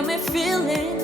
got me feeling.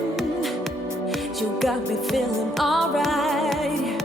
You got me feeling alright.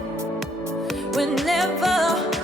Whenever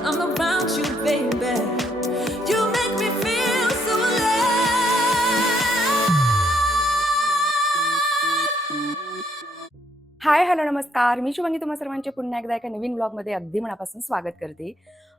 I'm around you, baby, you make me feel so alive. Hi hello नमस्कार मी शुभांगी तुम्हा सर्वांचे पुन्हा एकदा एका नवीन ब्लॉगमध्ये अगदी मनापासून स्वागत करते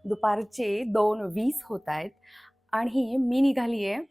दुपारचे दोन वीस होत आहेत आणि मी निघाली आहे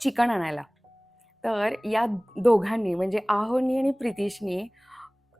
चिकन आणायला तर या दोघांनी म्हणजे आहोनी आणि प्रितीशनी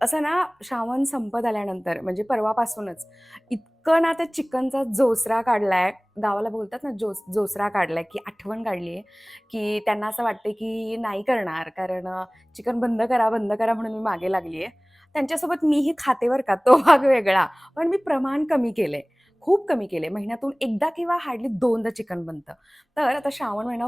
असं ना श्रावण संपत आल्यानंतर म्हणजे परवापासूनच इतकं ना त्या चिकनचा जोसरा काढलाय गावाला बोलतात ना जोस जोसरा काढलाय की आठवण काढली आहे की त्यांना असं वाटते की नाही करणार कारण चिकन बंद करा बंद करा म्हणून मी मागे लागली आहे त्यांच्यासोबत मीही खाते का तो भाग वेगळा पण मी प्रमाण कमी केलंय. खूप कमी केले महिन्यातून एकदा किंवा हार्डली दोनदा चिकन बनतं. तर आता श्रावण महिना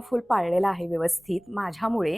फुल पाळलेला आहे व्यवस्थित माझ्यामुळे.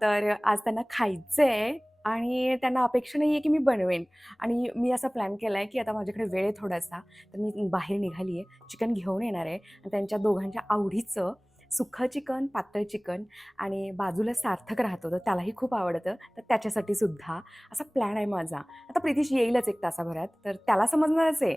तर आज त्यांना खायचं आहे आणि त्यांना अपेक्षा नाही आहे की मी बनवेन. आणि मी असा प्लॅन केला आहे की आता माझ्याकडे वेळ आहे थोडासा तर मी बाहेर निघाली आहे चिकन घेऊन येणार आहे. आणि त्यांच्या दोघांच्या आवडीचं सुखं चिकन पातळ चिकन आणि बाजूला सार्थक राहतो. तर त्यालाही खूप आवडतं. तर त्याच्यासाठी सुद्धा असा प्लॅन आहे माझा. आता प्रितीश येईलच एक तासाभरात. तर त्याला समजणारच आहे.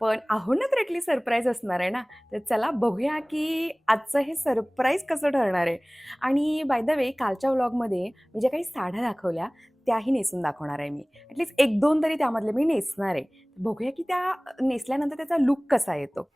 पण आहो रेटली सरप्राईज असणार आहे ना? तर चला बघूया की आजचं हे सरप्राईज कसं ठरणार आहे. आणि बाय द वे कालच्या व्लॉगमध्ये मी ज्या काही साड्या दाखवल्या त्याही नेसून दाखवणार आहे मी. ॲटलीस्ट एक दोन तरी त्यामधले मी नेसणार आहे. बघूया की त्या नेसल्यानंतर त्याचा लुक कसा येतो.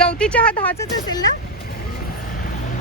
गवती चहा दहाचाच असेल ना?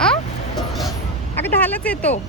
आ? अगं दहालाच येतो.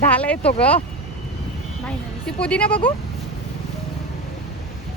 दहाला येतो ग. ती पुदिना बघू.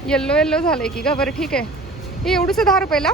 येल्लो येल्लो झालंय की ग. बरं ठीक आहे. हे एवढंच दहा रुपयाला?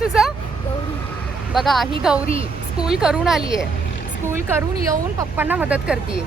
तुझं? बघा ही गौरी स्कूल करून आली आहे. स्कूल करून येऊन पप्पांना मदत करते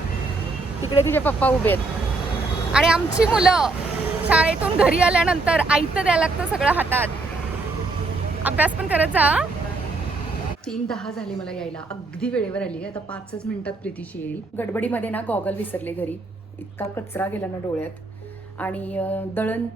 तिकडे तिचे पप्पा उभे आहेत. आणि आमची मुलं शाळेतून घरी आल्यानंतर आयतं द्यायला लागतं सगळं हातात. अभ्यास पण करत जा तीन दहा झाले मला यायला. अगदी वेळेवर आली आता पाचच मिनिटात प्रीतीशी येईल. गडबडीमध्ये ना गॉगल विसरले घरी. इतका कचरा गेला ना डोळ्यात. आणि दळण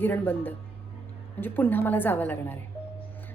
गिरण बंद. म्हणजे पुन्हा मला जावं लागणार आहे.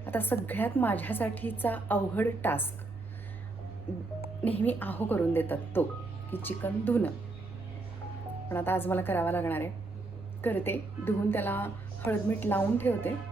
आता सगळ्यात माझ्यासाठीचा अवघड टास्क नेहमी आहो करून देतात तो की चिकन धुणं. पण आता आज मला करावा लागणार आहे. करते. धुवून त्याला हळद मीठ लावून ठेवते.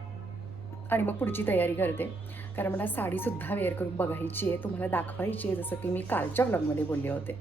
आणि मग पुढची तयारी करते. कारण मला साडीसुद्धा वेअर करून बघायची आहे तुम्हाला दाखवायची आहे जसं की मी कालच्या ब्लॉगमध्ये बोलले होते.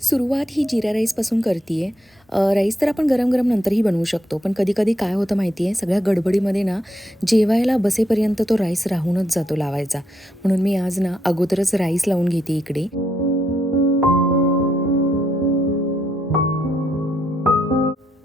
सुरुवात ही जिरा राईसपासून करते आहे राईस तर आपण गरम गरम नंतरही बनवू शकतो पण कधी कधी काय होतं माहिती आहे सगळ्या गडबडीमध्ये ना जेवायला बसेपर्यंत तो राईस राहूनच जातो लावायचा. म्हणून मी आज ना अगोदरच राईस लावून घेते इकडे.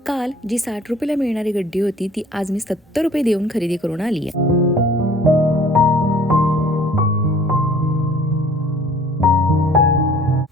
काल जी साठ रुपयाला मिळणारी गड्डी होती ती आज मी सत्तर रुपये देऊन खरेदी करून आली आहे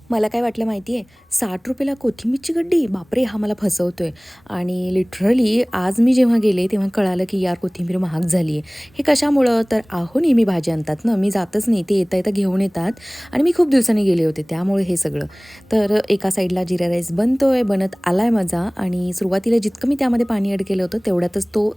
मला काय वाटलं माहिती आहे साठ रुपयाला कोथिंबीरची गड्डी? बापरे हा मला फसवतो आहे आणि लिटरली आज मी जेव्हा गेले तेव्हा कळालं की यार कोथिंबीर महाग झाली आहे हे कशामुळं? तर आहो नेहमी भाजी आणतात ना. मी जातच नाही. ते येता येता घेऊन येतात. आणि मी खूप दिवसांनी गेले होते. त्यामुळे हे सगळं. तर एका साईडला जिरा राईस बनतो आहे बनत आला आहे माझा. आणि सुरुवातीला जितकं मी त्यामध्ये पाणी ॲड केलं होतं तेवढ्यातच तो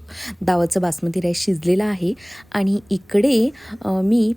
दावाचं बासमती राईस शिजलेला आहे. आणि इकडे मी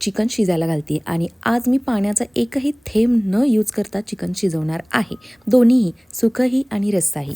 चिकन शिजायला घालते. आणि आज मी पाण्याचा एकही थेंब न यूज करता चिकन शिजवणार आहे. दोन्हीही सुखही आणि रस्साही.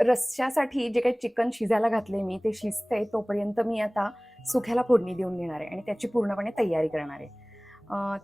रस्स्यासाठी जे काही चिकन शिजायला घातले मी ते शिजते तोपर्यंत मी आता सुख्याला फोडणी देऊन घेणार आहे आणि त्याची पूर्णपणे तयारी करणार आहे.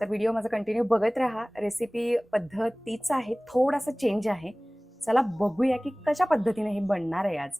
तर व्हिडिओ माझा कंटिन्यू बघत राहा. रेसिपी पद्धत तीच आहे थोडासा चेंज आहे. चला बघूया की कशा पद्धतीने हे बनणार आहे आज.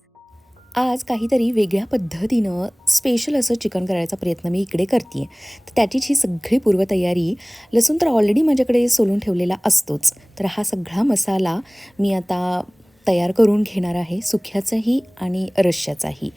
आज काहीतरी वेगळ्या पद्धतीनं स्पेशल असं चिकन करायचा प्रयत्न मी इकडे करते तर त्याचीच ही सगळी पूर्वतयारी लसूण तर ऑलरेडी माझ्याकडे सोलून ठेवलेला असतोच. तर हा सगळा मसाला मी आता तयार करून घेणार आहे सुख्याचाही आणि रश्श्याचाही.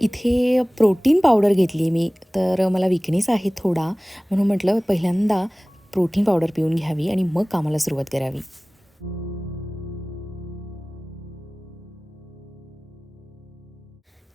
इथे प्रोटीन पावडर घेतली आहे मी तर मला विकनेस आहे थोडा. म्हणून म्हटलं पहिल्यांदा प्रोटीन पावडर पिऊन घ्यावी आणि मग कामाला सुरुवात करावी.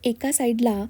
एका साईडला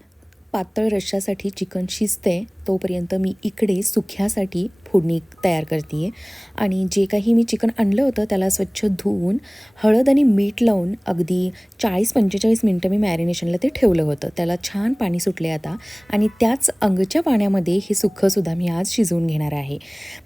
पातळ रश्श्यासाठी चिकन शिजते तोपर्यंत मी इकडे सुख्यासाठी फोडणी तयार करते आणि जे काही मी चिकन आणलं होतं त्याला स्वच्छ धुवून हळद आणि मीठ लावून अगदी चाळीस पंचेचाळीस मिनटं मी मॅरिनेशनला ते ठेवलं होतं. त्याला छान पाणी सुटले आता. आणि त्याच अंगच्या पाण्यामध्ये हे सुखंसुद्धा मी आज शिजवून घेणार आहे.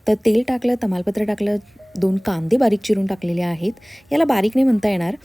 तर तेल टाकलं तमालपत्र टाकलं दोन कांदे बारीक चिरून टाकलेले आहेत. याला बारीक नाही म्हणता येणार.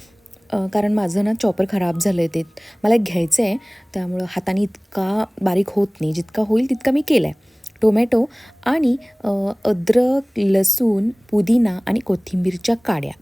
कारण माझं ना चॉपर खराब झालं आहे ते. मला घ्यायचं आहे त्यामुळं हाताने इतका बारीक होत नाही. जितका होईल तितका मी केला आहे टोमॅटो आणि अद्रक लसूण पुदिना आणि कोथिंबीरच्या काड्या.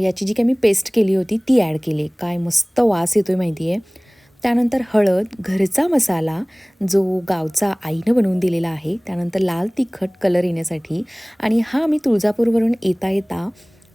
याची जी काही मी पेस्ट केली होती ती ॲड केली. काय मस्त वास येतो आहे माहिती आहे त्यानंतर हळद घरचा मसाला जो गावचा आईनं बनवून दिलेला आहे. त्यानंतर लाल तिखट कलर येण्यासाठी. आणि हा मी तुळजापूरवरून येता येता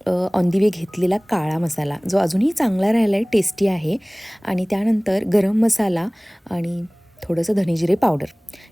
ऑन दी वे घेतलेला काळा मसाला जो अजूनही चांगला राहिला आहे टेस्टी आहे. आणि त्यानंतर गरम मसाला आणि थोडंसं धनेजिरे पावडर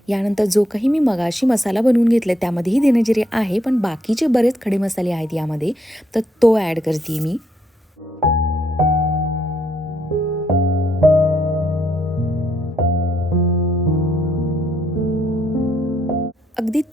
यानंतर जो काही मी मगाशी मसाला बनवून घेतला आहे त्यामध्येही धनेजिरे आहे पण बाकीचे बरेच खडे मसाले आहेत यामध्ये. तर तो ॲड करते मी.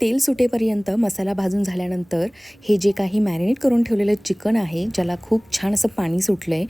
तेल सुटेपर्यंत मसाला भाजून झाल्यानंतर हे जे काही मॅरिनेट करून ठेवलेलं चिकन आहे ज्याला खूप छान असं पाणी सुटलं आहे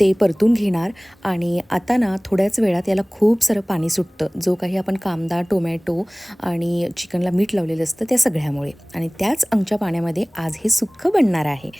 ते परतून घेणार. आणि आता ना थोड्याच वेळात याला खूप सारं पाणी सुटतं. जो काही आपण कांदा टोमॅटो आणि चिकनला मीठ लावलेलं असतं त्या सगळ्यामुळे. आणि त्याच अंगच्या पाण्यामध्ये आज हे सुक्कं बनणार आहे.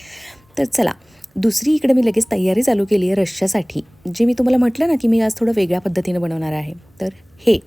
तर चला दुसरी इकडे मी लगेच तयारी चालू केली आहे रश्श्यासाठी जे मी तुम्हाला म्हटलं ना की मी आज थोडं वेगळ्या पद्धतीनं बनवणार आहे. तर हे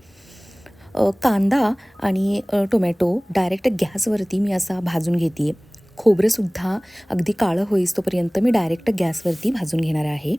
कांदा आणि टोमॅटो डायरेक्ट गॅसवरती मी असा भाजून घेते आहे खोबरंसुद्धा अगदी काळं होईस तोपर्यंत मी डायरेक्ट गॅसवरती भाजून घेणार आहे.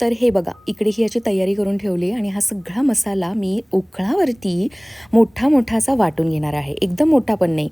तर हे बघा इकडे ही याची तयारी करून ठेवली आणि हा सगळा मसाला मी उकळावरती मोठा मोठा असा वाटून घेणार आहे. एकदम मोठा पण नाही.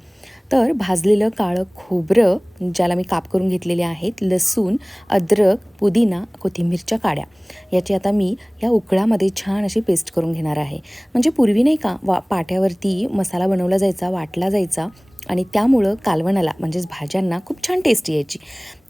तर भाजलेलं काळं खोबरं ज्याला मी काप करून घेतलेले आहेत लसूण अद्रक पुदिना कोथिंबीरच्या काड्या याची आता मी या उकळामध्ये छान अशी पेस्ट करून घेणार आहे. म्हणजे पूर्वी नाही का वा पाट्यावरती मसाला बनवला जायचा वाटला जायचा आणि त्यामुळं कालवणाला म्हणजेच भाज्यांना खूप छान टेस्ट यायची.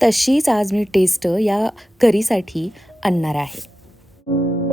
तशीच आज मी टेस्ट या करीसाठी आणणार आहे.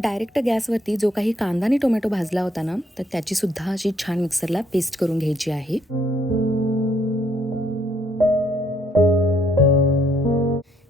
डायरेक्ट गॅसवरती जो काही कांदा आणि टोमॅटो भाजला होता ना तर त्याची सुद्धा अशी छान मिक्सरला पेस्ट करून घ्यायची आहे.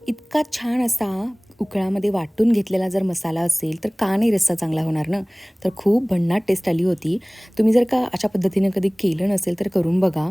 इतका छान असा उकळामध्ये वाटून घेतलेला जर मसाला असेल तर का नाही रस्सा चांगला होणार ना? तर खूप भन्नाट टेस्ट आली होती. तुम्ही जर का अशा पद्धतीनं कधी केलं नसेल तर करून बघा.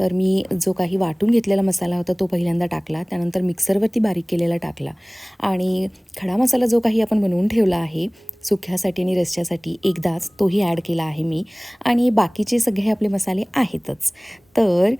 तर मी जो काही वाटून घेतलेला मसाला होता तो पहिल्यांदा टाकला. त्यानंतर मिक्सरवरती बारीक केलेला टाकला. आणि खडा मसाला जो काही आपण बनवून ठेवला आहे सुख्यासाठी आणि रस्स्यासाठी एकदाच तोही ॲड केला आहे मी. आणि बाकीचे सगळे आपले मसाले आहेतच. तर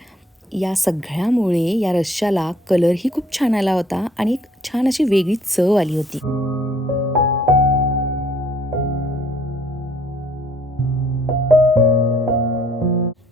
या सगळ्यामुळे या रश्श्याला कलरही खूप छान आला होता आणि एक छान अशी वेगळी चव आली होती.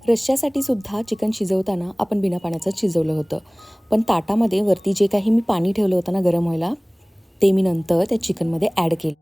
रश्श्यासाठी सुद्धा चिकन शिजवताना आपण बिना पाण्याचं शिजवलं होतं. पण ताटामध्ये वरती जे काही मी पाणी ठेवलं होतं ना गरम व्हायला ते मी नंतर त्या चिकनमध्ये ॲड केलं.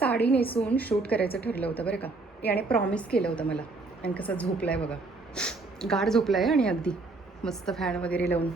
साडी नेसून शूट करायचं ठरलं होतं बरं का. याने प्रॉमिस केलं होतं मला. आणि कसं झोपलाय बघा. गाढ झोपलाय आणि अगदी. मस्त फॅन वगैरे लावून.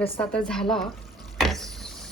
रस्ता तर झाला.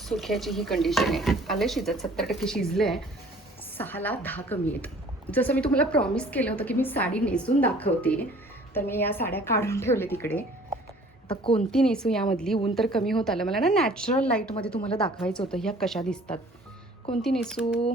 सुख्याची ही कंडिशन आहे. आलं शिजत. सत्तर टक्के शिजले आहे सहाला दहा कमी आहेत. जसं मी तुम्हाला प्रॉमिस केलं होतं की मी साडी नेसून दाखवते तर मी या साड्या काढून ठेवले तिकडे. आता कोणती नेसू यामधली? ऊन तर कमी होत आलं. मला ना नॅचरल लाईटमध्ये तुम्हाला दाखवायचं होतं. ह्या कशा दिसतात? कोणती नेसू?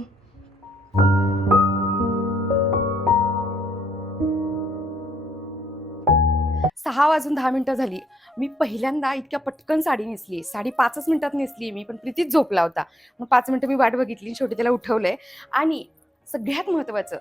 सहा वाजून दहा मिनिटं झाली. मी पहिल्यांदा इतक्या पटकन साडी नेसली. साडी पाचच मिनिटात नेसली. मी पण प्रीतीच झोपला होता. मग पाच मिनिटं मी वाट बघितली शेवटी त्याला उठवलंय. आणि सगळ्यात महत्त्वाचं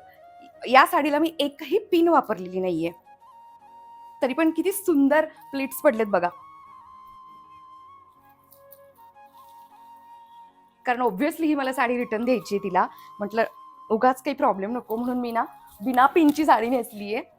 या साडीला मी एकही पिन वापरलेली नाहीये. तरी पण किती सुंदर प्लेट्स पडलेत बघा. कारण ऑब्व्हियसली ही मला साडी रिटर्न द्यायची आहे तिला. म्हटलं उगाच काही प्रॉब्लेम नको म्हणून मी ना बिना पिनची साडी नेसली आहे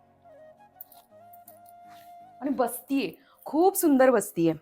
आणि बसतीये खूप सुंदर बसतीये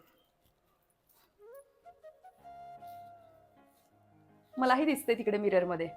मलाही दिसते तिकडे मिररमध्ये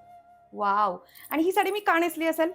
वाव आणि ही साडी मी का नेसली असेल?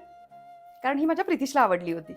कारण ही माझ्या प्रितिशला आवडली होती.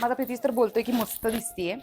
माझा प्रितीश तर बोलतोय की मस्त दिसतीये.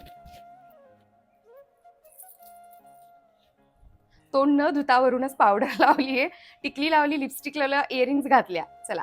तोंड न धुतावरूनच पावडर लावलीये. टिकली लावली लिपस्टिक लावल्या इयरिंग्स घातल्या. चला.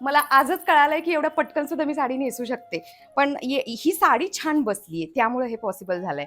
मला आजच कळालंय की एवढं पटकन सुद्धा मी साडी नेसू शकते. पण ही साडी छान बसलीये. त्यामुळे हे पॉसिबल झालंय.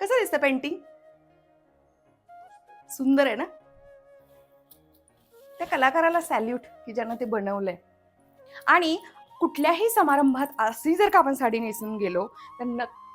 कसं दिसतं पेंटिंग सुंदर आहे ना? त्या कलाकाराला सॅल्यूट की ज्यानं ते बनवलंय. आणि कुठल्याही समारंभात अशी जर का आपण साडी नेसून गेलो तर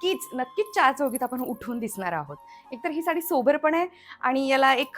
नक्कीच नक्कीच चार चौघीत आपण उठून दिसणार आहोत. एकतर ही साडी सोबर पण आहे आणि याला एक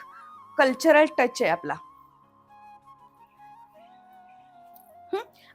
कल्चरल टच आहे आपला.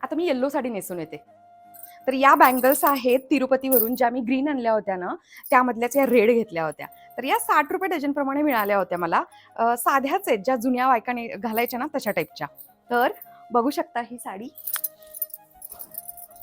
आता मी येल्लो साडी नेसून येते. तर या बँगल्स आहेत तिरुपतीवरून ज्या मी ग्रीन आणल्या होत्या ना त्यामधल्याच या रेड घेतल्या होत्या. तर या साठ रुपये डझनप्रमाणे मिळाल्या होत्या मला. साध्याच आहेत ज्या जुन्या बायकाने घालायच्या ना तशा टाईपच्या तर बघू शकता ही साडी.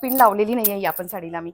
पिन लावलेली नाही आहे या पण साडीला मी.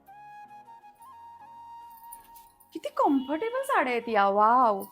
किती कम्फर्टेबल साड्या आहेत या वाव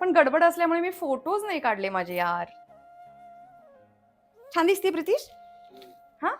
पण गडबड असल्यामुळे मी फोटोज नाही काढले माझे यार. छान दिसते प्रितीश. हा?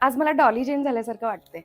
आज मला डॉली जेन झाल्यासारखं वाटते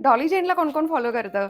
डॉली जेनला कोण कोण फॉलो करतं?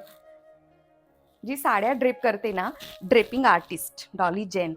जी साड्या ड्रेप करते ना ड्रेपिंग आर्टिस्ट डॉली जेन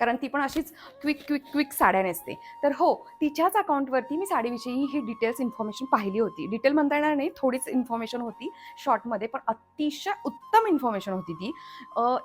कारण ती पण अशीच क्विक क्विक क्विक साड्या नेसते. तर हो तिच्याच अकाउंटवरती मी साडीविषयी ही डिटेल्स इन्फॉर्मेशन पाहिली होती. डिटेल म्हणता येणार नाही थोडीच इन्फॉर्मेशन होती शॉर्टमध्ये पण अतिशय उत्तम इन्फॉर्मेशन होती ती.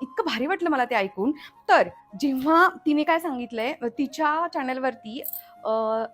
इतकं भारी वाटलं मला ते ऐकून. तर जेव्हा तिने काय सांगितलं आहे तिच्या चॅनलवरती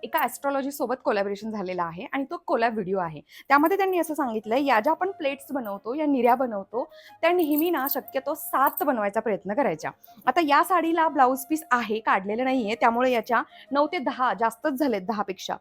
एका ॲस्ट्रॉलॉजी सोबत कोलॅबरेशन झालेलं आहे आणि तो कोलॅब व्हिडिओ आहे. त्यामध्ये त्यांनी असं सांगितलं या ज्या आपण प्लेट्स बनवतो या निर्या बनवतो त्या नेहमी ना शक्यतो सात बनवायचा प्रयत्न करायच्या. आता या साडीला ब्लाऊज पीस आहे काढलेलं नाही आहे त्यामुळे याच्या नऊ ते दहा जास्तच झालेत दहापेक्षा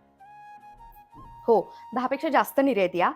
हो दहापेक्षा जास्त निर्यात या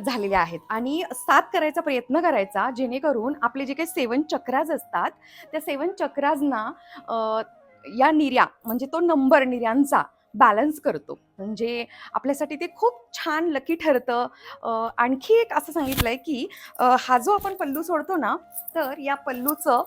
झालेल्या आहेत. आणि सात करायचा प्रयत्न करायचा जेणेकरून आपले जे काही सेवन चक्राज असतात त्या सेवन चक्राजना या निर्या म्हणजे तो नंबर निर्यांचा बॅलन्स करतो. म्हणजे आपल्यासाठी ते खूप छान लकी ठरतं. आणखी एक असं सांगितलंय की हा जो आपण पल्लू सोडतो ना तर या पल्लूचं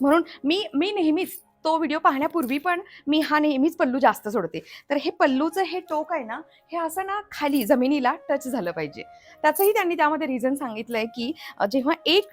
म्हणून मी मी नेहमीच तो व्हिडिओ पाहण्यापूर्वी पण मी हा नेहमीच पल्लू जास्त सोडते. तर हे पल्लूचं हे टोक आहे ना हे असं ना खाली जमिनीला टच झालं पाहिजे. त्याचंही त्यांनी त्यामध्ये रिझन आहे की जेव्हा एक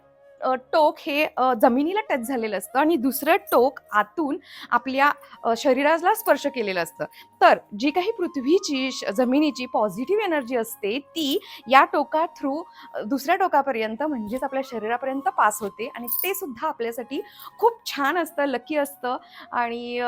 टोक हे जमिनीला टच झालेलं असतं आणि दुसरं टोक आतून आपल्या शरीराला स्पर्श केलेलं असतं. तर जी काही पृथ्वीची श- जमिनीची पॉझिटिव्ह एनर्जी असते ती या टोका थ्रू दुसऱ्या टोकापर्यंत म्हणजेच आपल्या शरीरापर्यंत पास होते. आणि ते सुद्धा आपल्यासाठी खूप छान असतं लकी असतं. आणि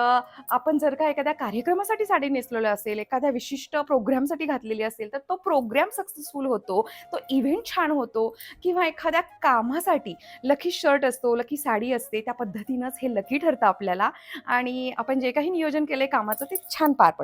आपण जर का एखाद्या कार्यक्रमासाठी साडी नेसलेलं असेल एखाद्या विशिष्ट प्रोग्रामसाठी घातलेली असेल तर तो प्रोग्राम सक्सेसफुल होतो तो इव्हेंट छान होतो. किंवा एखाद्या कामासाठी लकी शर्ट असतो लकी साडी असते त्या पद्धतीनंच हे लकी ठरतं आपल्याला. आणि आपण जे काही नियोजन केलंय कामाचं ते छान पार पडतं.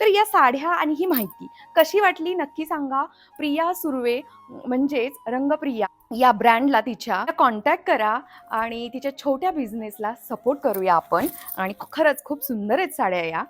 तर या साड्या आणि ही माहिती कशी वाटली नक्की सांगा. प्रिया सुर्वे म्हणजेच रंगप्रिया या ब्रँडला तिच्या कॉन्टॅक्ट करा आणि तिच्या छोट्या बिझनेसला सपोर्ट करूया आपण. आणि खरंच खूप सुंदर आहेत साड्या या.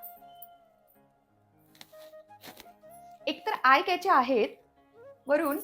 एकतर आय कॅच्या आहेत. वरून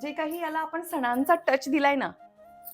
जे काही याला आपण सणांचा टच दिलाय ना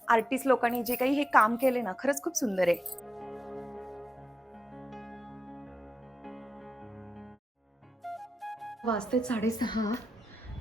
आर्टिस्ट लोकांनी जे काही हे काम केले ना खरंच खूप सुंदर आहे. वाजते साडेसहा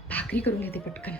भाकरी करून येते पटकन.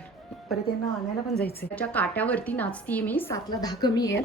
परत यांना आणायला पण जायचं त्याच्या काट्यावरती नाचतीये मी सातला दहा कमी आहेत.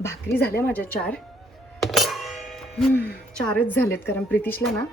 भाकरी झाल्या माझ्या चार. हम्म, चारच झालेत कारण प्रितिशला ना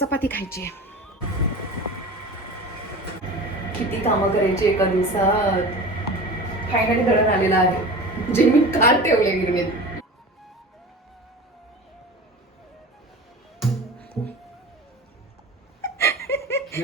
चपाती खायची आहे. किती कामं करायची एका दिवसात. फायनली दळण आलेलं आहे. जे मी काल ठेवले गिरणीत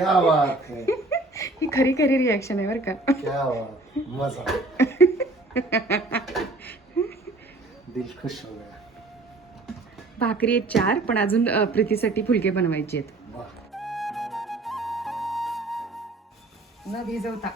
क्या बात है। ही खरी खरी रिॲक्शन आहे बरं का. क्या बात मजा दिल खुश हो गया. भाकरी आहेत चार पण अजून अ, प्रीतीसाठी फुलके बनवायचे आहेत. वाह. न भिजवता.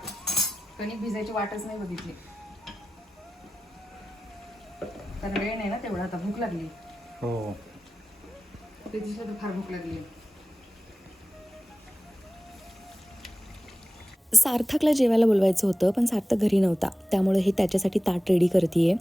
कणिक भिजायची वाटच नाही बघितली. तर वेळ नाही ना तेवढा आता भूक लागली. हो. प्रितीशला तर फार भूक लागली. सार्थकला जेवायला बोलवायचं होतं पण सार्थक घरी नव्हता. त्यामुळे हे त्याच्यासाठी ताट रेडी करते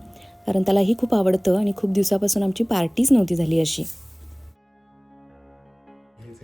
कारण त्यालाही खूप आवडतं आणि खूप दिवसापासून आमची पार्टीच नव्हती झाली अशी.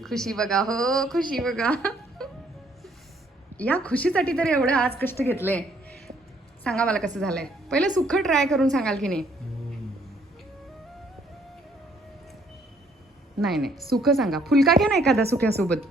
खुशी बघा हो खुशी बघा. या खुशीसाठी तर एवढं आज कष्ट घेतले. सांगा मला कसं झालंय? पहिले सुख ट्राय करून सांगाल की नाही? नाही नाही. सुख सांगा. फुलका घ्या ना एखादा सुक्यासोबत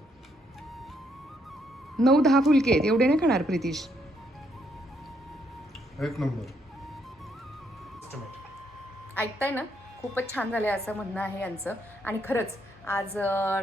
नऊ दहा फुलके आहेत. एवढे नाही खाणार प्रितीश. एक नंबर. ऐकताय ना? खूपच छान झाले असं म्हणणं आहे यांचं. आणि खरंच आज अं,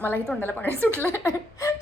मलाही तोंडाला पाणी सुटलं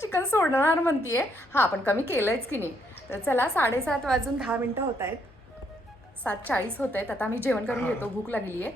चिकन सोडणार म्हणतीये. हां पण कमी केलंयच की नाही. तर चला साडेसात वाजून दहा मिनटं होत आहेत. सात चाळीस होत आहेत. आता आम्ही जेवण करून घेतो. भूक लागली आहे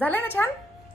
झालंय ना छान?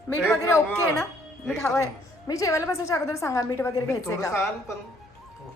मीठ एक वगैरे. ओके आहे ना? मीठ एक हवं आहे. मी जेवायला बसायच्या अगोदर सांगा मीठ वगैरे घ्यायचंय का? पण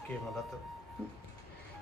ओके मला तर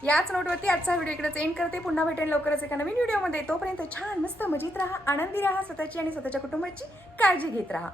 याच नोटवरती आजचा व्हिडिओ इकडेच एंड करते. पुन्हा भेटेन लवकरच एका नवीन व्हिडिओमध्ये. तोपर्यंत छान मस्त मजेत राहा आनंदी राहा स्वतःची आणि स्वतःच्या कुटुंबाची काळजी घेत राहा.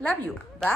लव यू बाय